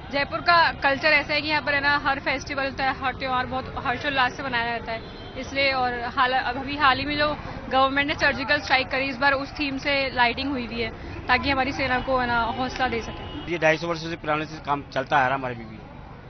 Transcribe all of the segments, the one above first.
जयपुर का कल्चर ऐसा है कि यहाँ पर है ना हर फेस्टिवल होता है हर त्यौहार बहुत हर्षोल्लास से मनाया जाता है। इसलिए और हाल अभी हाल ही में जो गवर्नमेंट ने सर्जिकल स्ट्राइक करी इस बार उस थीम से लाइटिंग हुई हुई है ताकि हमारी सेना को है ना हौसला दे सके। ये ढाई सौ वर्षों से पुराने से काम चलता आ रहा हमारे बीबी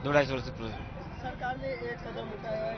दो ढाई सौ वर्ष से पुराने। सरकार ने एक कदम उठाया है।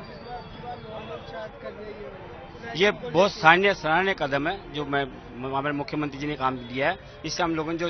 ये बहुत सराहनीय सराहनीय कदम है, जो मैं हमारे मुख्यमंत्री जी ने काम दिया है। इससे हम लोगों ने जो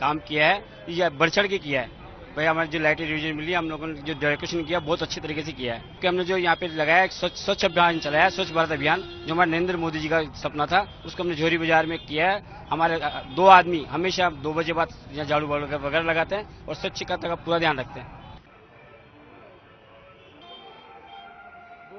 काम किया है, ये बढ़ चढ़ के किया है। भाई, हमारे जो लाइट डिवीज़न मिली, हम लोगों ने जो डेकोरेशन किया, बहुत अच्छे तरीके से किया है। क्योंकि हमने जो यहाँ पे लगाया स्वच्छ स्वच्छ अभियान चलाया, स्वच्छ भारत अभियान, जो हमारे नरेंद्र मोदी जी का सपना था, उसको हमने झोरी बाज़ार में किया है। हमारे दो आदमी हमेशा दो बजे बाद यहाँ झाड़ू वगैरह लगाते हैं और स्वच्छता का पूरा ध्यान रखते हैं।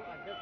ada